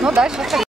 Ну, дальше.